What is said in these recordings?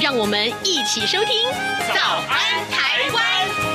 让我们一起收听《早安台湾》。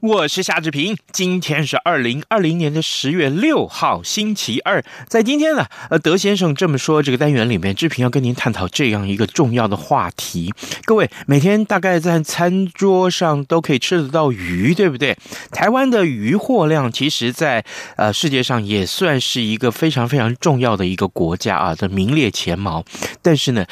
我是夏志平。今天是二零二零年的十月六号，星期二。在今天呢，呃，德先生这么说，这个单元里面，志平要跟您探讨这样一个重要的话题。各位，每天大概在餐桌上都可以吃得到鱼，对不对？台湾的渔获量，其实在呃世界上也算是一个非常非常重要的一个国家啊，的名列前茅。但是呢，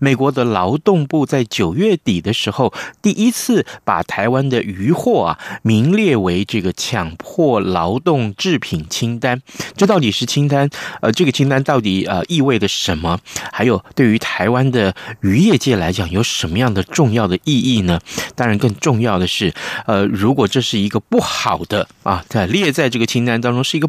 美国的劳动部在九月底的时候，第一次把台湾的渔货啊，名列为这个强迫劳动制品清单。这到底是清单？呃，这个清单到底呃意味着什么？还有对于台湾的渔业界来讲，有什么样的重要的意义呢？当然，更重要的是，呃，如果这是一个不好的啊，在列在这个清单当中是一个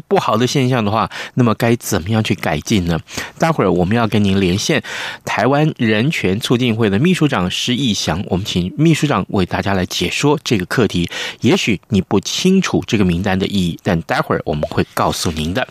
不好的现象的话，那么该怎么样去改进呢？待会儿我们要跟您连线台湾人权促进会的秘书长施逸翔，我们请秘书长为大家来解说这个课题。也许你不清楚这个名单的意义，但待会儿我们会告诉您的。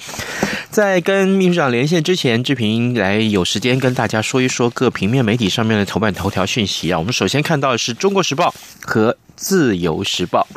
在跟秘书长连线之前，志平来有时间跟大家说一说各平面媒体上面的头版头条讯息啊。我们首先看到的是《中国时报》和《自由时报》。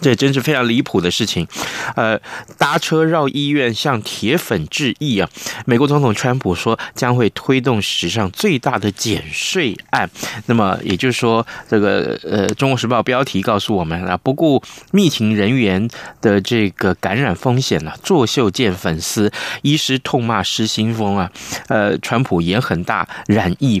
这真是非常离谱的事情，呃，搭车绕医院向铁粉致意啊！美国总统川普说将会推动史上最大的减税案。那么也就是说，这个呃，《中国时报》标题告诉我们啊，不顾密情人员的这个感染风险了，作秀见粉丝，医师痛骂失心疯啊！呃，川普也很大，染疫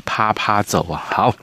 趴趴走啊！好。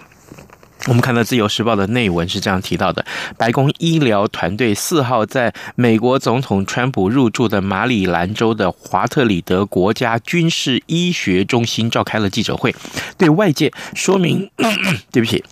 我们看到《自由时报》的内文是这样提到的：白宫医疗团队四号在美国总统川普入住的马里兰州的华特里德国家军事医学中心召开了记者会，对外界说明，对不起。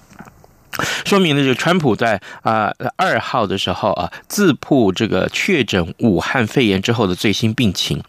说明了，这个川普在啊二号的时候啊自曝这个确诊武汉肺炎之后的最新病情。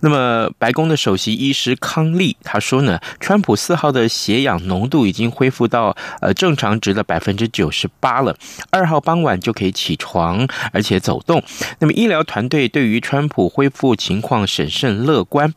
那么，白宫的首席医师康利他说呢，川普四号的血氧浓度已经恢复到呃正常值的百分之九十八了，二号傍晚就可以起床而且走动。那么，医疗团队对于川普恢复情况审慎乐观。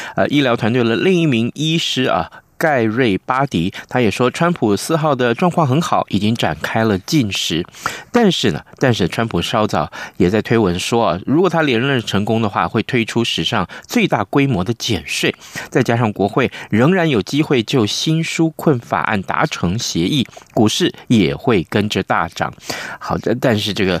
呃，医疗团队的另一名医师啊。盖瑞巴迪，他也说，川普四号的状况很好，已经展开了进食。但是呢，但是川普稍早也在推文说啊，如果他连任成功的话，会推出史上最大规模的减税，再加上国会仍然有机会就新纾困法案达成协议，股市也会跟着大涨。好的，但是这个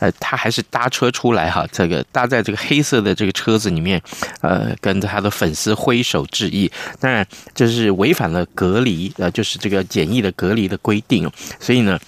呃，他还是搭车出来哈，这个搭在这个黑色的这个车子里面，呃，跟着他的粉丝挥手致意。当然，这是违反。了隔离，呃，就是这个简易的隔离的规定，所以呢，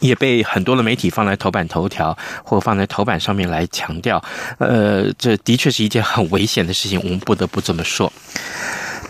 也被很多的媒体放在头版头条或放在头版上面来强调，呃，这的确是一件很危险的事情，我们不得不这么说。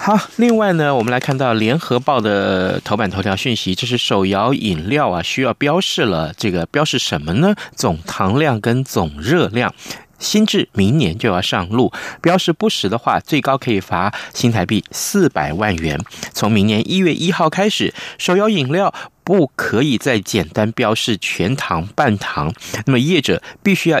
好，另外呢，我们来看到联合报的头版头条讯息，这是手摇饮料啊，需要标示了，这个标示什么呢？总糖量跟总热量。新制明年就要上路，标示不实的话，最高可以罚新台币四百万元。从明年一月一号开始，手摇饮料不可以再简单标示全糖、半糖，那么业者必须要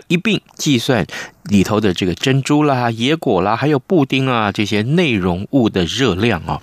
一并计算里头的这个珍珠啦、野果啦，还有布丁啊这些内容物的热量哦。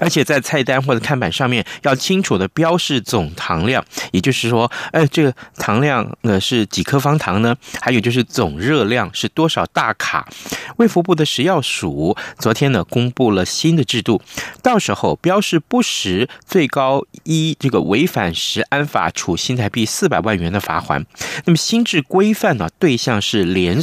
而且在菜单或者看板上面要清楚的标示总糖量，也就是说，哎，这个糖量呢是几颗方糖呢？还有就是总热量是多少大卡？卫福部的食药署昨天呢公布了新的制度，到时候标示不实，最高一这个违反食安法处新台币四百万元的罚锾。那么新制规范呢，对象是连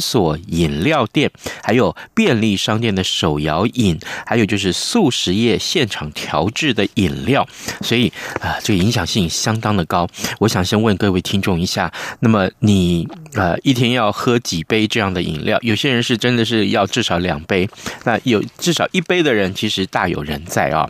锁饮料店，还有便利商店的手摇饮，还有就是速食业现现场调制的饮料，所以啊，这个影响性相当的高。我想先问各位听众一下，那么你呃一天要喝几杯这样的饮料？有些人是真的是要至少两杯，那有至少一杯的人其实大有人在啊。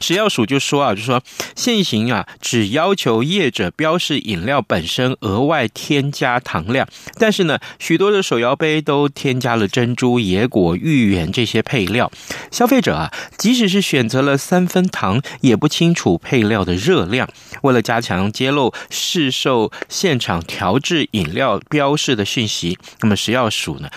食药署就说啊，就说现行啊，只要求业者标示饮料本身额外添加糖量，但是呢，许多的手摇杯都添加了珍珠、野果、芋圆这些配料。消费者啊，即使是选择了三分糖，也不清楚配料的热量。为了加强揭露市售现场调制饮料标示的讯息，那么食药署呢，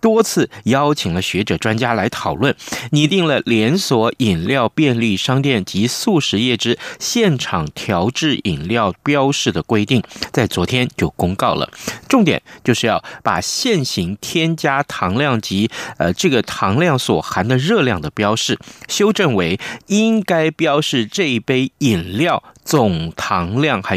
多次邀请了学者专家来讨论，拟定了连锁饮料便利商店及速食业之现场调制饮料标示的规定，在昨天就公告了。重点就是要把现行添加糖量及呃这个糖量所含的热量的标示修正为应该标示这一杯饮料总糖量还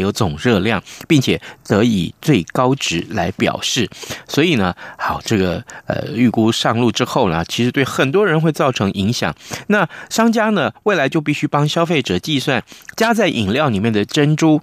有总热量，并且得以最高值来表示。所以呢，好这个呃预估上路之后呢，其实对很多人会造成影响。那商家呢，未来就必须帮消费者计算加在饮料里面的珍珠。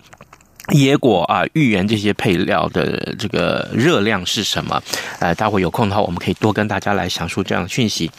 野果啊、芋圆这些配料的这个热量是什么？呃，待会有空的话，我们可以多跟大家来详述这样的讯息。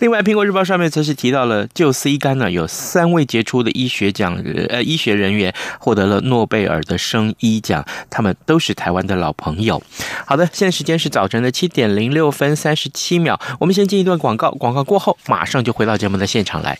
另外，《苹果日报》上面则是提到了，就 C 肝呢，有三位杰出的医学奖呃医学人员获得了诺贝尔的生医奖，他们都是台湾的老朋友。好的，现在时间是早晨的七点零六分三十七秒，我们先进一段广告，广告过后马上就回到节目的现场来。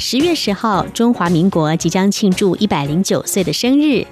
十月十号，中华民国即将庆祝一百零九岁的生日。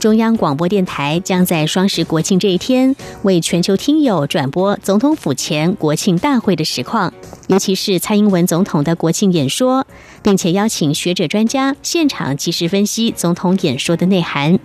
中央广播电台将在双十国庆这一天，为全球听友转播总统府前国庆大会的实况，尤其是蔡英文总统的国庆演说，并且邀请学者专家现场及时分析总统演说的内涵。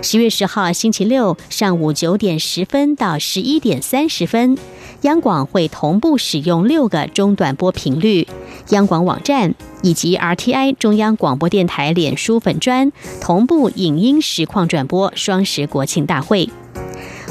十月十号星期六上午九点十分到十一点三十分，央广会同步使用六个中短波频率，央广网站。以及 RTI 中央广播电台脸书粉专同步影音实况转播双十国庆大会。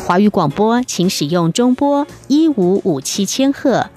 华语广播请使用中波一五五七千赫、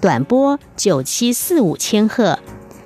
短波九七四五千赫、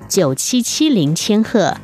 九七七零千赫、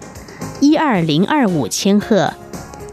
一二零二五千赫、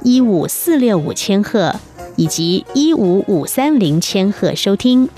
一五四六五千赫以及一五五三零千赫收听。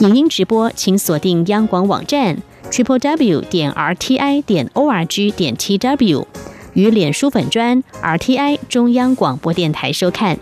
影音直播请锁定央广网站。triple w 点 r t i 点 o r g 点 t w 与脸书粉专 r t i 中央广播电台收看。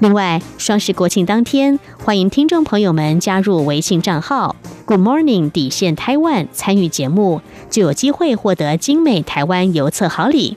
另外，双十国庆当天，欢迎听众朋友们加入微信账号 Good Morning 底线台湾参与节目，就有机会获得精美台湾邮册好礼。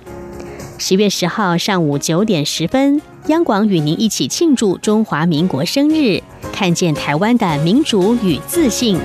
十月十号上午九点十分，央广与您一起庆祝中华民国生日，看见台湾的民主与自信。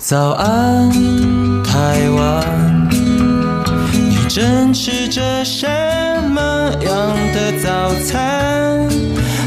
早安，台湾，你正吃着什么样的早餐？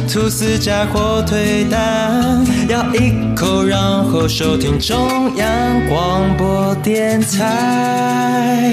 吐司加火腿蛋，咬一口，然后收听中央广播电台。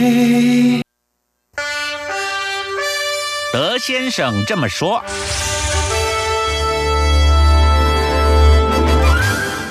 德先生这么说。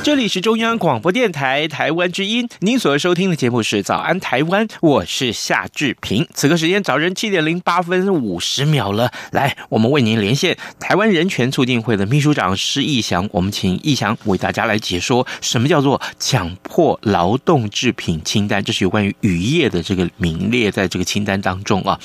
这里是中央广播电台台湾之音，您所收听的节目是《早安台湾》，我是夏志平。此刻时间早晨七点零八分五十秒了，来，我们为您连线台湾人权促进会的秘书长施义祥，我们请义祥为大家来解说什么叫做强迫劳动制品清单，这是有关于渔业的这个名列在这个清单当中啊。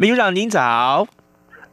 秘书长您早。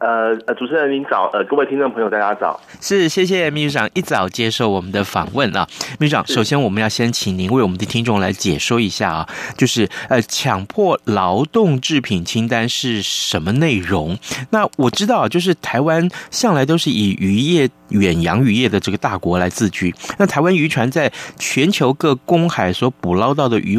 呃呃，主持人您早，呃，各位听众朋友大家早，是谢谢秘书长一早接受我们的访问啊，秘书长，首先我们要先请您为我们的听众来解说一下啊，就是呃，强迫劳动制品清单是什么内容？那我知道，就是台湾向来都是以渔业远洋渔业的这个大国来自居，那台湾渔船在全球各公海所捕捞到的渔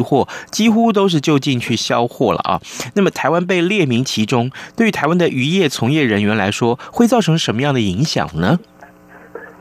获，几乎都是就近去销货了啊。那么台湾被列名其中，对于台湾的渔业从业人员来说，会造成什么样的影响呢？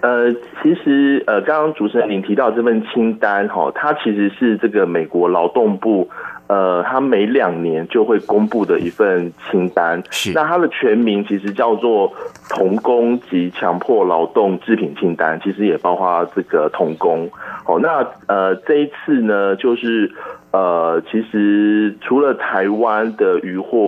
呃，其实呃，刚刚主持人您提到这份清单哈，它其实是这个美国劳动部呃，他每两年就会公布的一份清单。是，那它的全名其实叫做童工及强迫劳动制品清单，其实也包括这个童工。哦，那呃，这一次呢，就是呃，其实除了台湾的渔获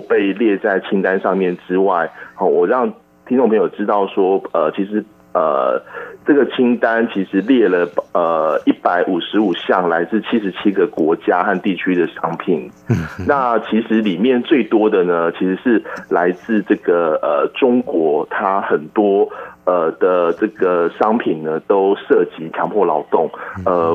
被列在清单上面之外，哦，我让听众朋友知道说，呃，其实。呃，这个清单其实列了呃一百五十五项来自七十七个国家和地区的商品。嗯，那其实里面最多的呢，其实是来自这个呃中国，它很多呃的这个商品呢都涉及强迫劳动。呃，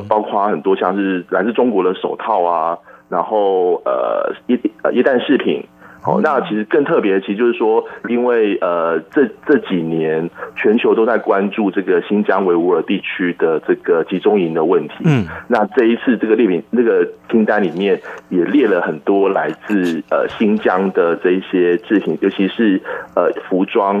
包括很多像是来自中国的手套啊，然后呃一呃液氮饰品。好，那其实更特别的，其实就是说，因为呃，这这几年全球都在关注这个新疆维吾尔地区的这个集中营的问题。嗯，那这一次这个列名那个清单里面也列了很多来自呃新疆的这一些制品，尤其是呃服装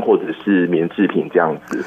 或者是棉制品这样子。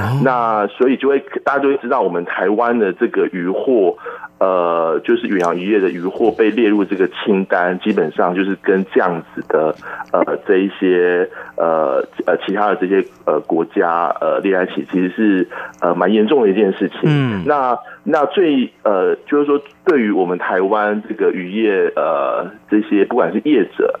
那所以就会大家就会知道，我们台湾的这个渔获。呃，就是远洋渔业的渔获被列入这个清单，基本上就是跟这样子的呃这一些呃呃其他的这些呃国家呃列在一起，其实是呃蛮严重的一件事情。嗯，那那最呃就是说，对于我们台湾这个渔业呃这些不管是业者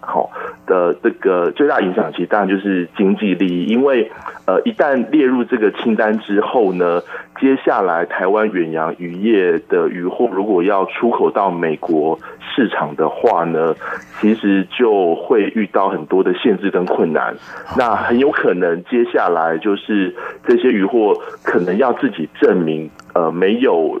好的这个最大影响，其实当然就是经济利益，因为呃一旦列入这个清单之后呢，接下来台湾远洋渔业的渔获。如果要出口到美国市场的话呢，其实就会遇到很多的限制跟困难。那很有可能接下来就是这些渔获可能要自己证明，呃，没有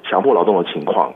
强迫劳动的情况，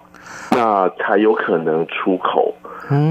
那才有可能出口。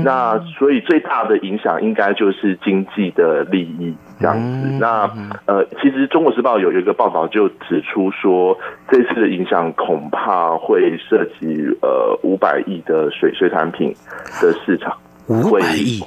那所以最大的影响应该就是经济的利益这样子。那呃，其实《中国时报》有一个报道就指出说，这次的影响恐怕会涉及呃五百亿的水水产品的市场，五百亿。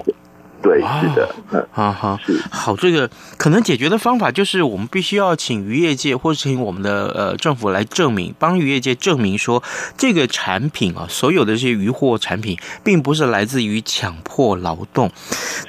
对，是的，啊哈，是好，这个可能解决的方法就是我们必须要请渔业界或者请我们的呃政府来证明，帮渔业界证明说这个产品啊，所有的这些渔获产品并不是来自于强迫劳动。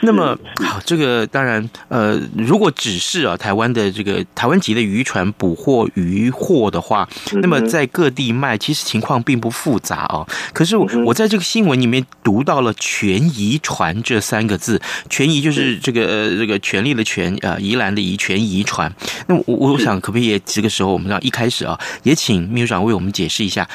那么好，这个当然呃，如果只是啊台湾的这个台湾籍的渔船捕获渔获的话，那么在各地卖，其实情况并不复杂啊。可是我我在这个新闻里面读到了“权宜船”这三个字。权宜就是这个呃这个权力的权啊，宜兰的宜，权遗传。那我我想可不可以也这个时候我们让一开始啊，也请秘书长为我们解释一下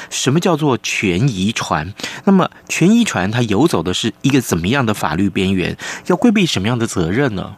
什么叫做权宜船？那么权宜船它游走的是一个怎么样的法律边缘？要规避什么样的责任呢？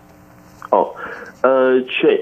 哦，呃，权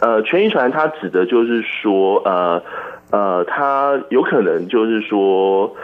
呃权遗传它指的就是说呃呃，它有可能就是说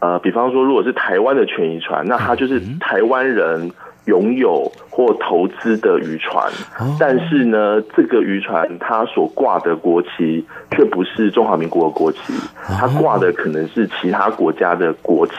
呃，比方说如果是台湾的权宜船，那它就是台湾人。拥有或投资的渔船，但是呢，这个渔船它所挂的国旗却不是中华民国的国旗，它挂的可能是其他国家的国旗。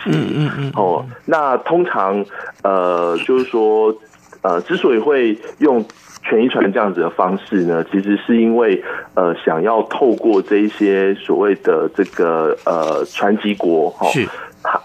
哦，那通常呃，就是说呃，之所以会用权宜船这样子的方式呢，其实是因为呃，想要透过这一些所谓的这个呃船籍国哈。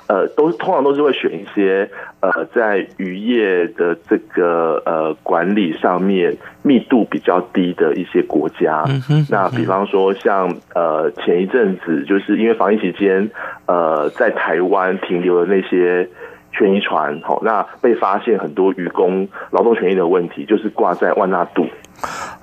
呃，都通常都是会选一些呃，在渔业的这个呃管理上面密度比较低的一些国家。嗯哼。那比方说像呃前一阵子就是因为防疫期间，呃在台湾停留的那些权益船，好，那被发现很多渔工劳动权益的问题，就是挂在万纳度。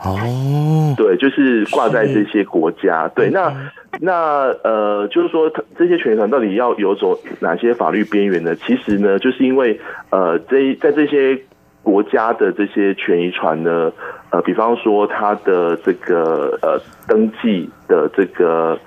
哦，对，就是挂在这些国家。对，那。那呃，就是说，这些权宜船到底要游走哪些法律边缘呢？其实呢，就是因为呃，这在这些国家的这些权益船呢，呃，比方说它的这个呃登记的这个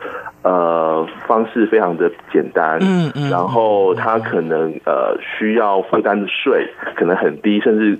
呃方式非常的简单，嗯嗯，然后它可能呃需要负担的税可能很低，甚至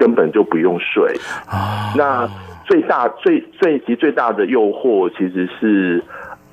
根本就不用睡啊。那最大最最其最大的诱惑其实是。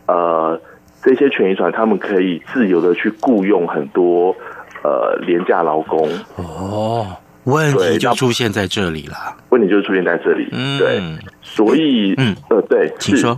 呃，这些权益船他们可以自由的去雇佣很多呃廉价劳工。哦，问题就出现在这里了。问题就出现在这里。嗯，对，所以嗯呃对，请说。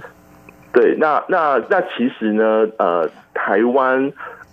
对，那那那其实呢，呃，台湾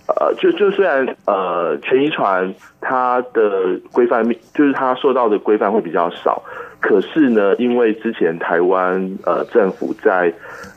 呃就就虽然呃权宜船它的规范面就是它受到的规范会比较少。可是呢，因为之前台湾呃政府在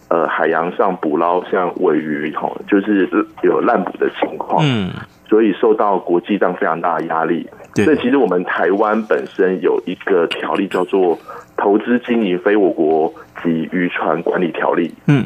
呃海洋上捕捞像尾鱼吼，就是有滥捕的情况，嗯，所以受到国际上非常大的压力。所以其实我们台湾本身有一个条例叫做《投资经营非我国及渔船管理条例》，嗯。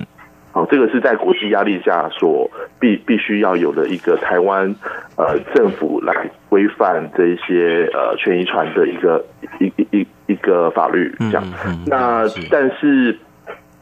好，这个是在国际压力下所必必须要有的一个台湾呃政府来规范这一些呃权益船的一个一一一一个法律这样。那但是。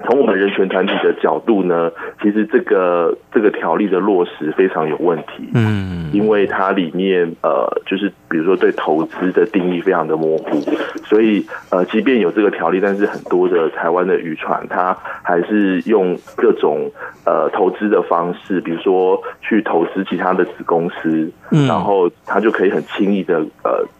从我们人权团体的角度呢，其实这个这个条例的落实非常有问题。嗯，因为它里面呃，就是比如说对投资的定义非常的模糊，所以呃，即便有这个条例，但是很多的台湾的渔船，它还是用各种呃投资的方式，比如说去投资其他的子公司，然后它就可以很轻易的呃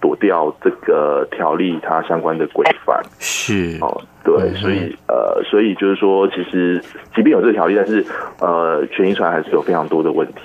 躲掉这个条例它相关的规范。是哦。对，所以呃，所以就是说，其实即便有这个条例，但是呃，权益船还是有非常多的问题。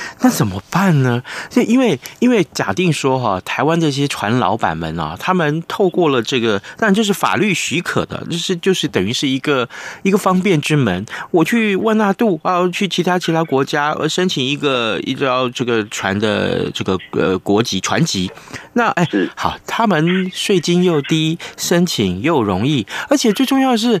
那怎么办呢？就因为因为假定说哈，台湾这些船老板们啊，他们透过了这个，但这是法律许可的，就是就是等于是一个一个方便之门。我去万纳度啊，去其他其他国家而申请一个依照这个船的这个呃国籍船籍，那哎好，他们税金又低，申请又容易，而且。最重要的是，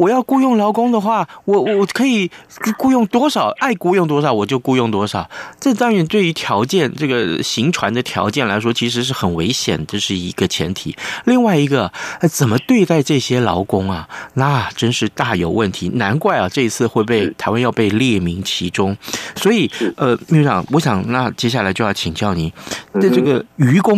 我要雇佣劳工的话，我我可以雇佣多少，爱雇佣多少我就雇佣多少。这当然对于条件这个行船的条件来说，其实是很危险，这是一个前提。另外一个，怎么对待这些劳工啊？那真是大有问题。难怪啊，这一次会被台湾要被列名其中。所以，呃，秘书长，我想那接下来就要请教您，那这个渔工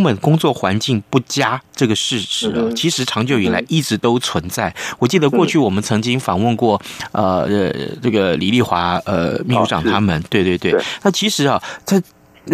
们工作环境不佳这个事实啊，其实长久以来一直都存在。我记得过去我们曾经访问过，呃呃，这个李丽华呃秘书长他们，对对对。那其实啊，他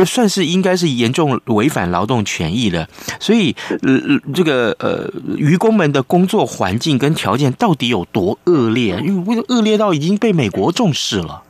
算是应该是严重违反劳动权益的。所以呃这个呃渔工们的工作环境跟条件到底有多恶劣？因为恶劣到已经被美国重视了。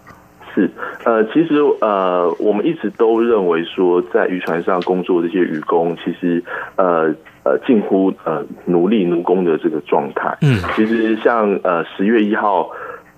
是呃，其实呃，我们一直都认为说，在渔船上工作这些渔工，其实呃。呃，近乎呃奴隶奴工的这个状态。嗯，其实像呃十月一号，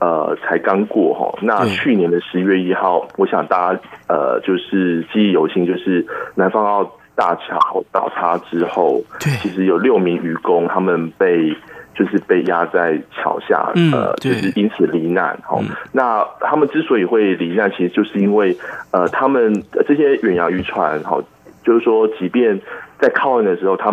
呃才刚过哈。那去年的十一月一号，我想大家呃就是记忆犹新，就是南方澳大桥倒塌之后，对，其实有六名渔工他们被就是被压在桥下，呃，就是因此罹难。哈，那他们之所以会罹难，其实就是因为呃他们这些远洋渔船，哈，就是说即便。在靠岸的时候，他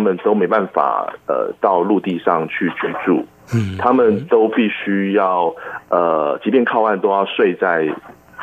们都没办法呃到陆地上去居住，嗯，他们都必须要呃，即便靠岸都要睡在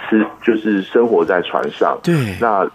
吃，就是生活在船上。对，那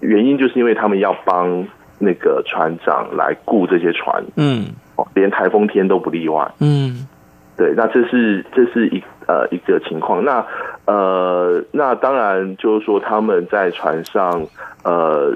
原因就是因为他们要帮那个船长来雇这些船，嗯，连台风天都不例外，嗯，对，那这是这是一呃一个情况。那呃，那当然就是说他们在船上呃，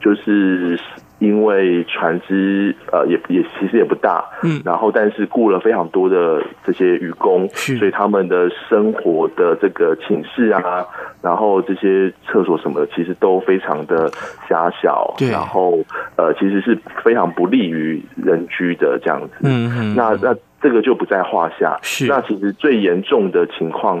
就是。因为船只呃也也其实也不大，嗯，然后但是雇了非常多的这些渔工，是。所以他们的生活的这个寝室啊，然后这些厕所什么的，其实都非常的狭小，对，然后呃其实是非常不利于人居的这样子，嗯嗯，那那这个就不在话下，是。那其实最严重的情况，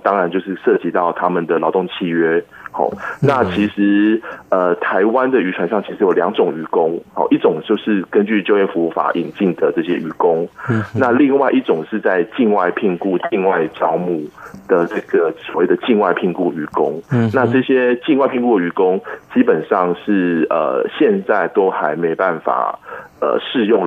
当然就是涉及到他们的劳动契约。好，那其实呃，台湾的渔船上其实有两种渔工，好，一种就是根据就业服务法引进的这些渔工，那另外一种是在境外聘雇、境外招募的这个所谓的境外聘雇渔工，那这些境外聘雇的渔工基本上是呃，现在都还没办法呃适用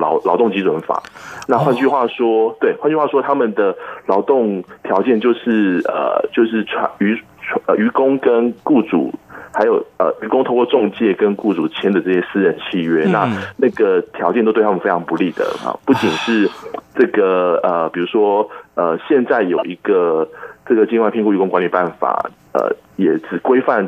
劳劳动基准法。那换句话说，对，换句话说，他们的劳动条件就是呃，就是船渔。呃，渔工跟雇主，还有呃，渔工通过中介跟雇主签的这些私人契约，嗯、那那个条件都对他们非常不利的啊。不仅是这个呃，比如说呃，现在有一个这个境外聘雇员工管理办法，呃，也只规范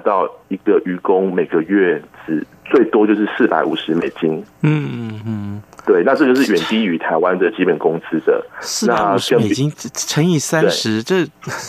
到一个渔工每个月只最多就是四百五十美金。嗯嗯嗯，对，那这个是远低于台湾的基本工资的。四百五十美金乘以三十，这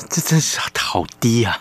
这真是好低啊！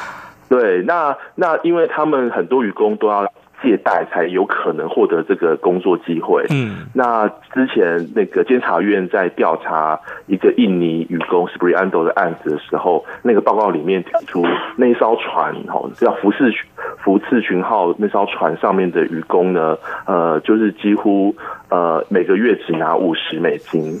对，那那因为他们很多渔工都要借贷才有可能获得这个工作机会。嗯，那之前那个监察院在调查一个印尼渔工 Suprianto 的案子的时候，那个报告里面提出，那艘船哦叫福士福次群号那艘船上面的渔工呢，呃，就是几乎呃每个月只拿五十美金。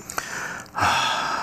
啊，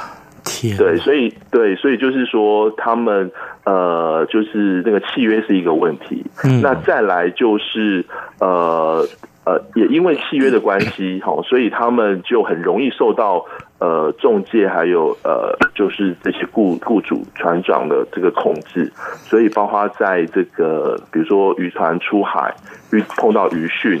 天！对，所以对，所以就是说他们。呃，就是那个契约是一个问题。嗯，那再来就是呃呃，也因为契约的关系，哈，所以他们就很容易受到呃中介还有呃，就是这些雇雇主船长的这个控制。所以，包括在这个比如说渔船出海遇碰到渔汛，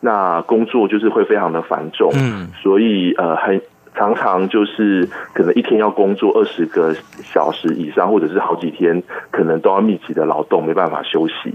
那工作就是会非常的繁重。嗯，所以呃很。常常就是可能一天要工作二十个小时以上，或者是好几天，可能都要密集的劳动，没办法休息。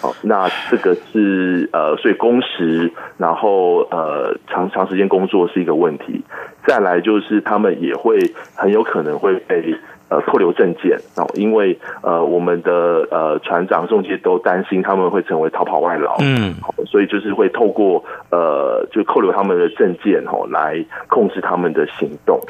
好，那这个是呃，所以工时，然后呃，长长时间工作是一个问题。再来就是他们也会很有可能会被。呃，扣留证件哦，因为呃，我们的呃船长、仲介都担心他们会成为逃跑外劳，嗯，所以就是会透过呃，就扣留他们的证件哦，来控制他们的行动。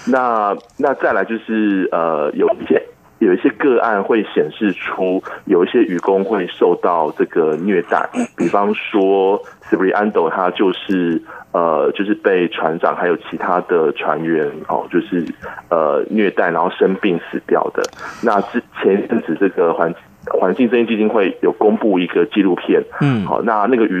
那那再来就是呃，有一些有一些个案会显示出有一些渔工会受到这个虐待，比方说 Suprianto 他就是。呃，就是被船长还有其他的船员哦，就是呃虐待，然后生病死掉的。那之前一阵子，这个环环境正义基金会有公布一个纪录片，嗯，好，那那个渔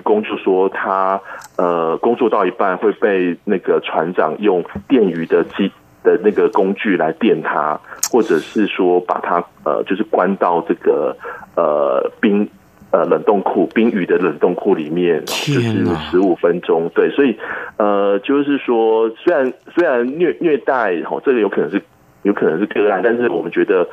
工就说他呃工作到一半会被那个船长用电鱼的机的那个工具来电他，或者是说把它呃就是关到这个呃冰。呃，冷冻库冰雨的冷冻库里面，就是十五分钟。对，所以呃，就是说，虽然虽然虐虐待哦，这个有可能是有可能是个案，但是我们觉得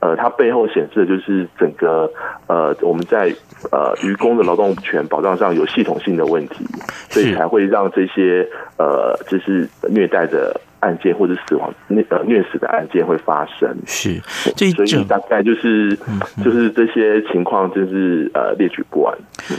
呃，它背后显示的就是整个呃，我们在呃渔工的劳动权保障上有系统性的问题，所以才会让这些呃，就是虐待的。案件或者死亡那呃虐死的案件会发生，是这所以大概就是就是这些情况，就是呃列举不完。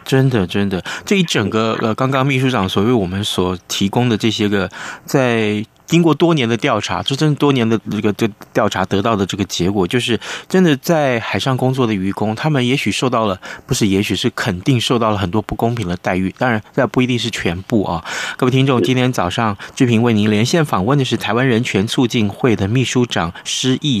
真的真的，这一整个呃，刚刚秘书长所为我们所提供的这些个在。经过多年的调查，这真多年的这个这调查得到的这个结果，就是真的在海上工作的渔工，他们也许受到了，不是也许是肯定受到了很多不公平的待遇。当然，这不一定是全部啊。各位听众，今天早上志平为您连线访问的是台湾人权促进会的秘书长施逸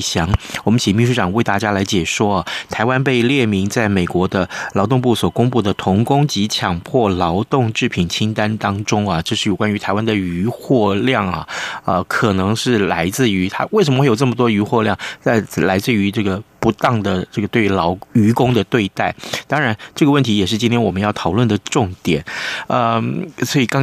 翔，我们请秘书长为大家来解说啊，台湾被列名在美国的劳动部所公布的童工及强迫劳动制品清单当中啊，这是有关于台湾的渔获量啊。呃，可能是来自于他为什么会有这么多渔获量，在来自于这个不当的这个对劳渔工的对待。当然，这个问题也是今天我们要讨论的重点。嗯，所以刚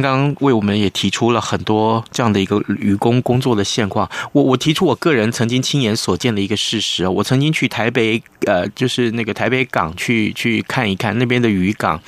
刚为我们也提出了很多这样的一个渔工工作的现况。我我提出我个人曾经亲眼所见的一个事实。我曾经去台北，呃，就是那个台北港去去看一看那边的渔港。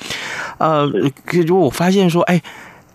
呃，如果我发现说，哎。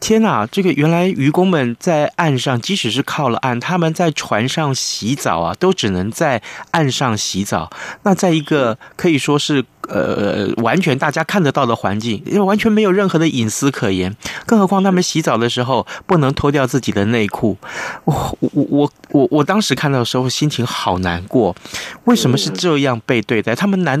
天呐，这个原来渔工们在岸上，即使是靠了岸，他们在船上洗澡啊，都只能在岸上洗澡。那在一个可以说是。呃，完全大家看得到的环境，因为完全没有任何的隐私可言。更何况他们洗澡的时候不能脱掉自己的内裤。我我我我我当时看到的时候心情好难过。为什么是这样被对待？他们难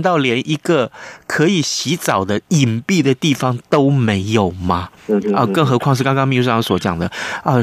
道连一个可以洗澡的隐蔽的地方都没有吗？啊，更何况是刚刚秘书长所讲的啊，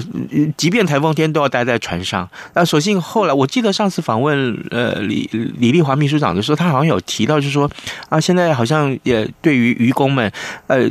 即便台风天都要待在船上。啊，所幸后来我记得上次访问呃李李丽华秘书长的时候，他好像有提到，就是说啊。现在好像也对于渔工们，呃，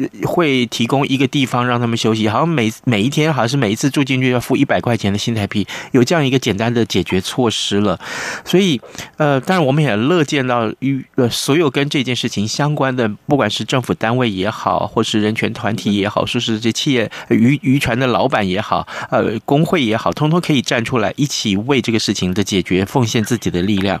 会提供一个地方让他们休息，好像每每一天，好像是每一次住进去要付一百块钱的新台币，有这样一个简单的解决措施了。所以，呃，当然我们也乐见到渔呃所有跟这件事情相关的，不管是政府单位也好，或是人权团体也好，说是这企业渔渔船的老板也好，呃，工会也好，通通可以站出来一起为这个事情的解决奉献自己的力量。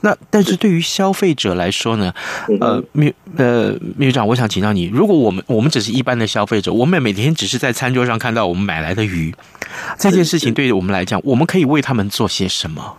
那但是对于消费者来说呢？呃，秘呃，秘书长，我想请教你，如果我们我们只是一般的消费者，我们每天只是在餐桌上看到我们买来的鱼，这件事情对于我们来讲，我们可以为他们做些什么？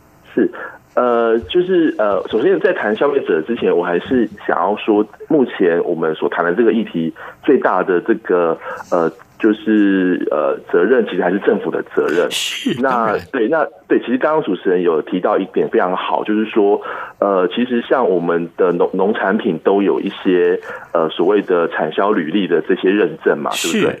是，呃，就是呃，首先在谈消费者之前，我还是想要说，目前我们所谈的这个议题最大的这个呃。就是呃，责任其实还是政府的责任。是，那对，那对，其实刚刚主持人有提到一点非常好，就是说，呃，其实像我们的农农产品都有一些呃所谓的产销履历的这些认证嘛，对不对？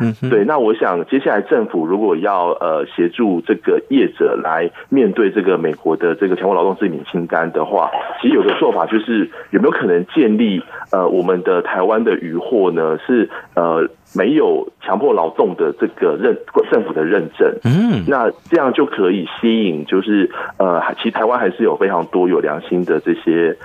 嗯，对。那我想接下来政府如果要呃协助这个业者来面对这个美国的这个强迫劳动制品清单的话，其实有个做法就是有没有可能建立呃我们的台湾的渔获呢？是呃。没有强迫劳动的这个认政府的认证，嗯，那这样就可以吸引，就是呃，其实台湾还是有非常多有良心的这些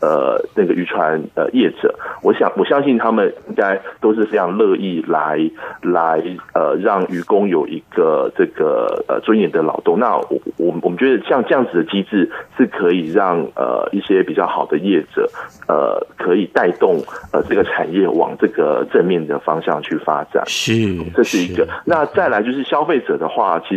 呃那个渔船呃业者，我想我相信他们应该都是非常乐意来来呃让渔工有一个这个呃尊严的劳动。那我我我们觉得像这样子的机制是可以让呃一些比较好的业者呃可以带动呃这个产业往这个正面的方向去发。发展是，这是一个。那再来就是消费者的话，其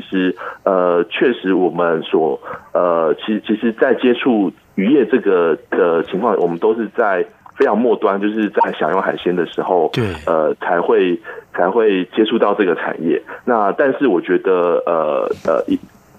实呃，确实我们所呃，其实其实，在接触渔业这个的情况，我们都是在非常末端，就是在享用海鲜的时候，对，呃，才会才会接触到这个产业。那但是我觉得呃呃，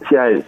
现在。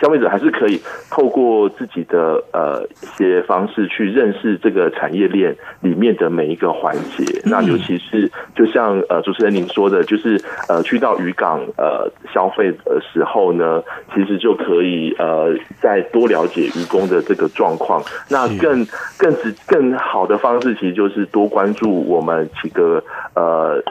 消费者还是可以透过自己的呃一些方式去认识这个产业链里面的每一个环节。那尤其是就像呃主持人您说的，就是呃去到渔港呃消费的时候呢，其实就可以呃再多了解渔工的这个状况。那更更直更好的方式，其实就是多关注我们几个呃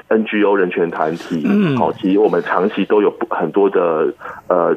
NGO 人权团体。嗯，好，其实我们长期都有很多的呃。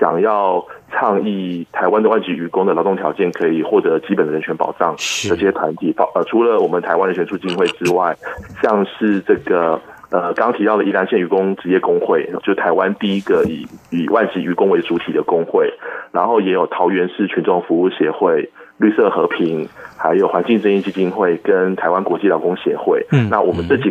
想要倡议台湾的外籍渔工的劳动条件可以获得基本的人权保障的这些团体，包呃除了我们台湾人权促进会之外，像是这个呃刚刚提到的宜兰县渔工职业工会，就是台湾第一个以以外籍渔工为主体的工会，然后也有桃园市群众服务协会。绿色和平，还有环境正义基金会跟台湾国际劳工协会，嗯，那我们这几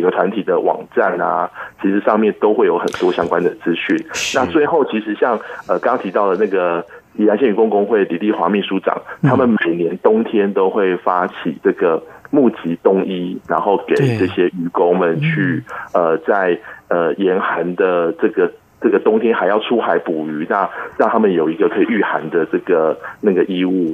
个团体的网站啊，其实上面都会有很多相关的资讯。那最后，其实像呃刚刚提到的那个宜兰县渔工工会李丽华秘书长，他们每年冬天都会发起这个募集冬衣，然后给这些渔工们去呃在呃严寒的这个。这个冬天还要出海捕鱼，那让他们有一个可以御寒的这个那个衣物，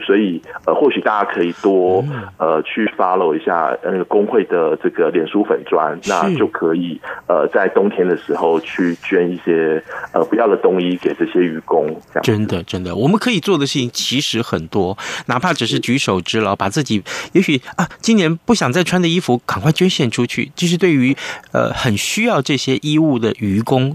所以呃，或许大家可以多呃去 follow 一下那个工会的这个脸书粉砖，那就可以呃在冬天的时候去捐一些呃不要的冬衣给这些渔工。这样真的真的，我们可以做的事情其实很多，哪怕只是举手之劳，把自己也许啊今年不想再穿的衣服赶快捐献出去，就是对于呃很需要这些衣物的渔工，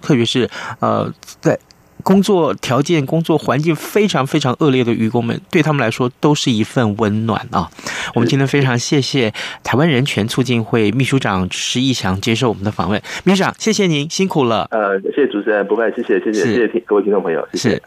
特别是。呃，在工作条件、工作环境非常非常恶劣的渔工们，对他们来说都是一份温暖啊！我们今天非常谢谢台湾人权促进会秘书长施义祥接受我们的访问，秘书长，谢谢您，辛苦了。呃，谢谢主持人，不会，谢谢，谢谢，谢谢听各位听众朋友，谢谢。是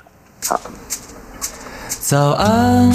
好，早安，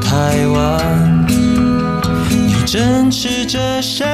台湾，你正吃着什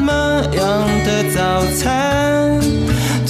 么样的早餐？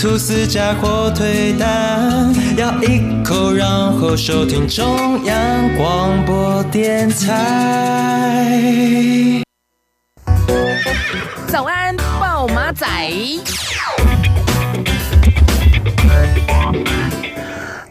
吐司加火腿蛋，咬一口，然后收听中央广播电台。早安，报马仔。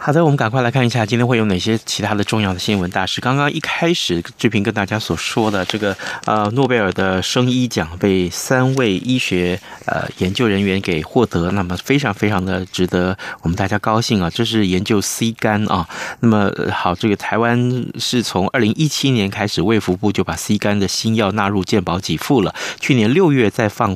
好的，我们赶快来看一下今天会有哪些其他的重要的新闻大事。刚刚一开始志平跟大家所说的这个呃诺贝尔的生医奖被三位医学呃研究人员给获得，那么非常非常的值得我们大家高兴啊！这是研究 C 肝啊。那么好，这个台湾是从二零一七年开始，卫福部就把 C 肝的新药纳入健保给付了。去年六月再放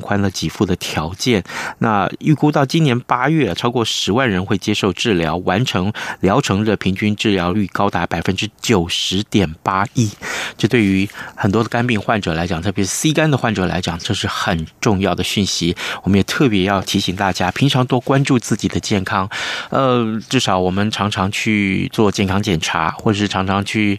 宽了给付的条件，那预估到今年八月，超过十万人会接受治疗，完成。疗程的平均治疗率高达百分之九十点八一，这对于很多的肝病患者来讲，特别是 C 肝的患者来讲，这是很重要的讯息。我们也特别要提醒大家，平常多关注自己的健康。呃，至少我们常常去做健康检查，或者是常常去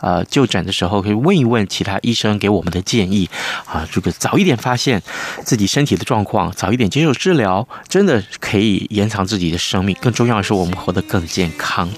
呃就诊的时候，可以问一问其他医生给我们的建议啊。这个早一点发现自己身体的状况，早一点接受治疗，真的可以延长自己的生命。更重要的是，我们活得更健康。康。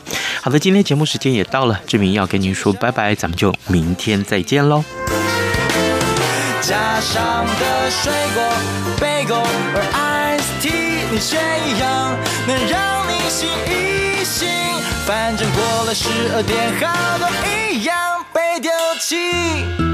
好的，今天节目时间也到了，志明要跟您说拜拜，咱们就明天再见喽。架上的水果、贝果和 iced tea，你选一样能让你醒一醒。反正过了十二点，好多一样被丢弃。